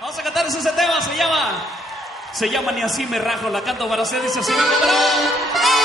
Vamos a cantar ese tema, se llama. Se llama Ni así me rajo, la canto para usted, dice así. Ya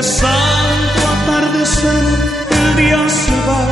a atardecer, el día se va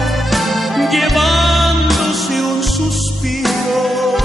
llevándose un suspiro.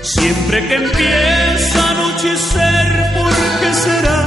Siempre que empieza a anochecer, ¿por qué será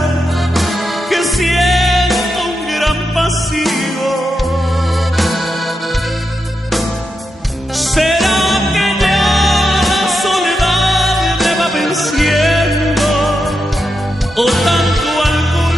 que siento un gran vacío? ¿O tanto alcohol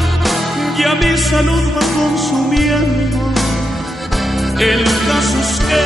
ya mi salud va consumiendo? El caso es que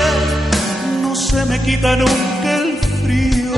no se me quita nunca el frío.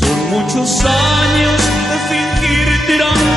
Son muchos años de fingir tranquilidad,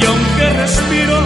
Y aunque respiro,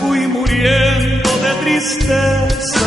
fui muriendo de tristeza.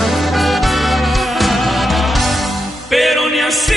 Pero ni así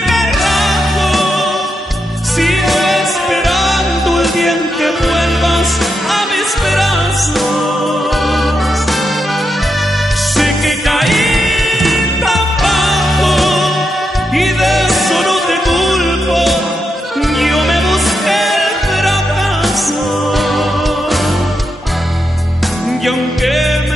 me rajo, sigo esperando el día en que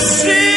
see.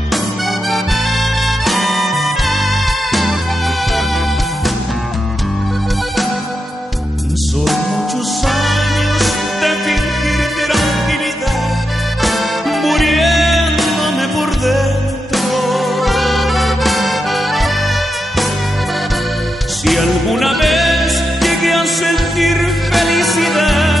Alguna vez llegué a sentir felicidad,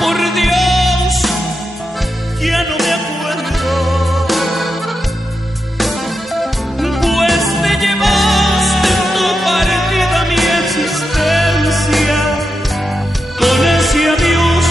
por Dios, ya no me acuerdo. Pues te llevaste en tu partida mi existencia. Con ese adiós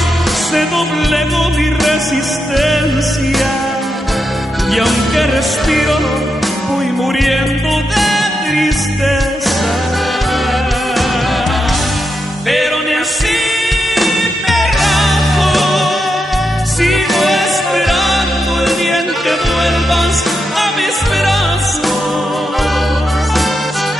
se doblegó mi resistencia. Y aunque respiro,